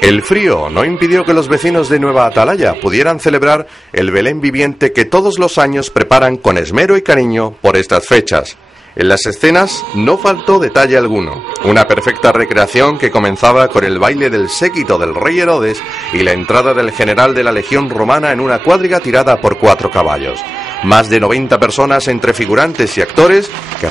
El frío no impidió que los vecinos de Nueva Atalaya pudieran celebrar el Belén viviente que todos los años preparan con esmero y cariño por estas fechas. En las escenas no faltó detalle alguno. Una perfecta recreación que comenzaba con el baile del séquito del rey Herodes y la entrada del general de la Legión Romana en una cuadriga tirada por cuatro caballos. Más de 90 personas entre figurantes y actores que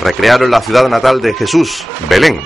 recrearon la ciudad natal de Jesús, Belén.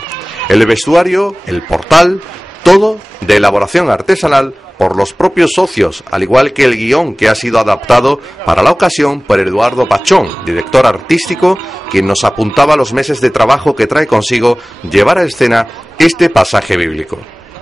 El vestuario, el portal, todo de elaboración artesanal por los propios socios, al igual que el guion que ha sido adaptado para la ocasión por Eduardo Pachón, director artístico, quien nos apuntaba los meses de trabajo que trae consigo llevar a escena este pasaje bíblico.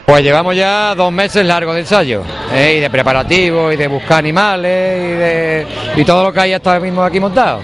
Pues llevamos ya dos meses largos de ensayo, ¿eh? y de preparativo, y de buscar animales, y, de, y todo lo que hay hasta mismo aquí montado.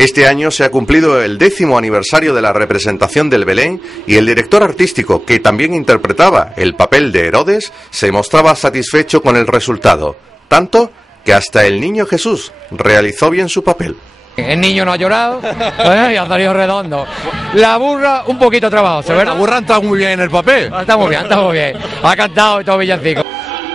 Este año se ha cumplido el décimo aniversario de la representación del Belén y el director artístico, que también interpretaba el papel de Herodes, se mostraba satisfecho con el resultado, tanto que hasta el niño Jesús realizó bien su papel. El niño no ha llorado ¿eh? y ha salido redondo. La burra, un poquito trabajo, ¿verdad? La burra está muy bien en el papel. Está muy bien, está muy bien. Ha cantado y todo villancico.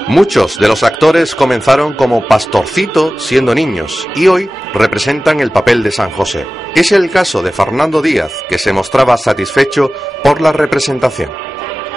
Muchos de los actores comenzaron como pastorcito siendo niños y hoy representan el papel de San José. Es el caso de Fernando Díaz, que se mostraba satisfecho por la representación.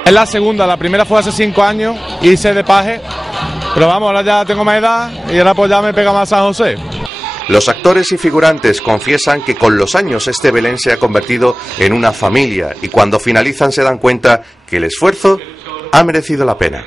Es la segunda, la primera fue hace cinco años, hice de paje, pero vamos, ahora ya tengo más edad y ahora pues ya me pega más San José. Los actores y figurantes confiesan que con los años este Belén se ha convertido en una familia y cuando finalizan se dan cuenta que el esfuerzo ha merecido la pena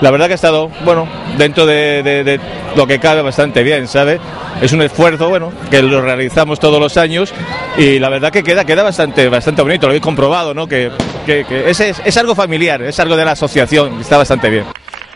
la verdad que ha estado, bueno, dentro de, lo que cabe bastante bien, ¿sabe? Es un esfuerzo, bueno, que lo realizamos todos los años y la verdad que queda, queda bastante, bastante bonito, lo he comprobado, ¿no? Que, es, es, algo familiar, es algo de la asociación, está bastante bien.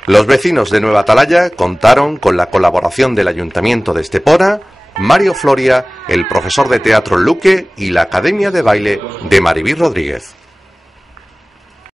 Los vecinos de Nueva Atalaya contaron con la colaboración del Ayuntamiento de Estepona, Mario Floria, el profesor de teatro Luque y la Academia de Baile de Maribí Rodríguez.